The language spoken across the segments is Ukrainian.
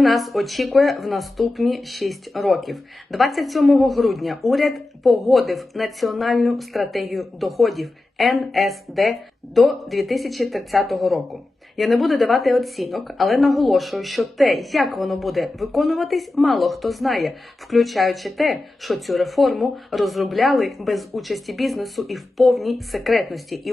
Нас очікує в наступні 6 років. 27 грудня уряд погодив національну стратегію доходів НСД до 2030 року. Я не буду давати оцінок, але наголошую, що те, як воно буде виконуватись, мало хто знає, включаючи те, що цю реформу розробляли без участі бізнесу і в повній секретності, і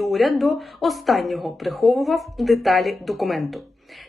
уряд до останнього приховував деталі документу.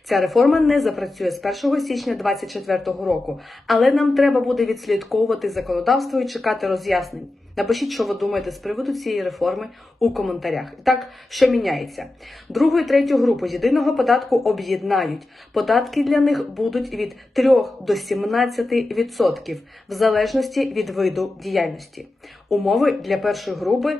Ця реформа не запрацює з 1 січня 2024 року, але нам треба буде відслідковувати законодавство і чекати роз'яснень. Напишіть, що ви думаєте з приводу цієї реформи у коментарях. І так, що міняється? Другу і третю групу з єдиного податку об'єднають. Податки для них будуть від 3 до 17% в залежності від виду діяльності. Умови для першої групи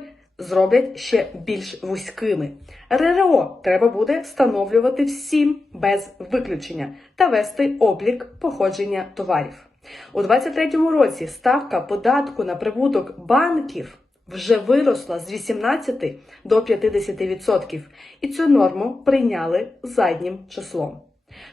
зроблять ще більш вузькими. РРО треба буде встановлювати всім без виключення та вести облік походження товарів. У 2023 році ставка податку на прибуток банків вже виросла з 18 до 50%, і цю норму прийняли заднім числом.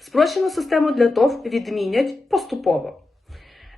Спрощену систему для ТОВ відмінять поступово.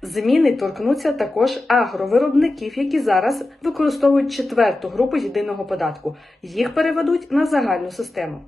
Зміни торкнуться також агровиробників, які зараз використовують четверту групу єдиного податку. Їх переведуть на загальну систему.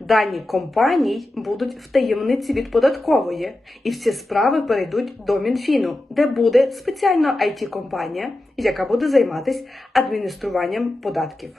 Дані компаній будуть в таємниці від податкової, і всі справи перейдуть до Мінфіну, де буде спеціальна it компанія яка буде займатися адмініструванням податків.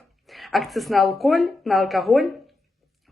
Акциз на алкоголь, на алкоголь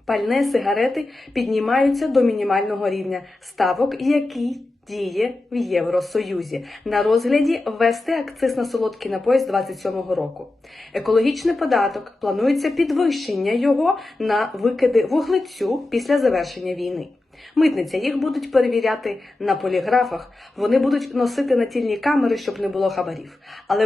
пальне сигарети піднімаються до мінімального рівня ставок, який діє в Євросоюзі. На розгляді ввести акциз на солодкі напої з 27-го року. Екологічний податок планується підвищення його на викиди вуглецю після завершення війни. Митниця їх будуть перевіряти на поліграфах. Вони будуть носити натільні камери, щоб не було хабарів. Але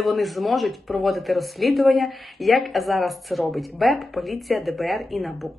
вони зможуть проводити розслідування, як зараз це робить БЕП, поліція, ДБР і НАБУ.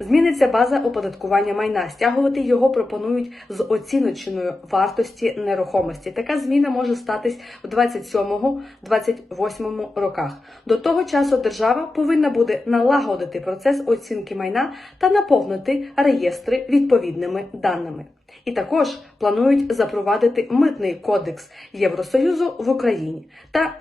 Зміниться база оподаткування майна. Стягувати його пропонують з оціноченою вартості нерухомості. Така зміна може статись в 27-28 роках. До того часу держава повинна буде налагодити процес оцінки майна та наповнити реєстри відповідними даними. І також планують запровадити митний кодекс Євросоюзу в Україні та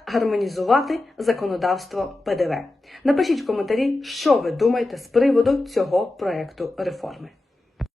гармонізувати законодавство ПДВ. Напишіть в коментарі, що ви думаєте з приводу цього проекту реформи.